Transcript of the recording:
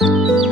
Música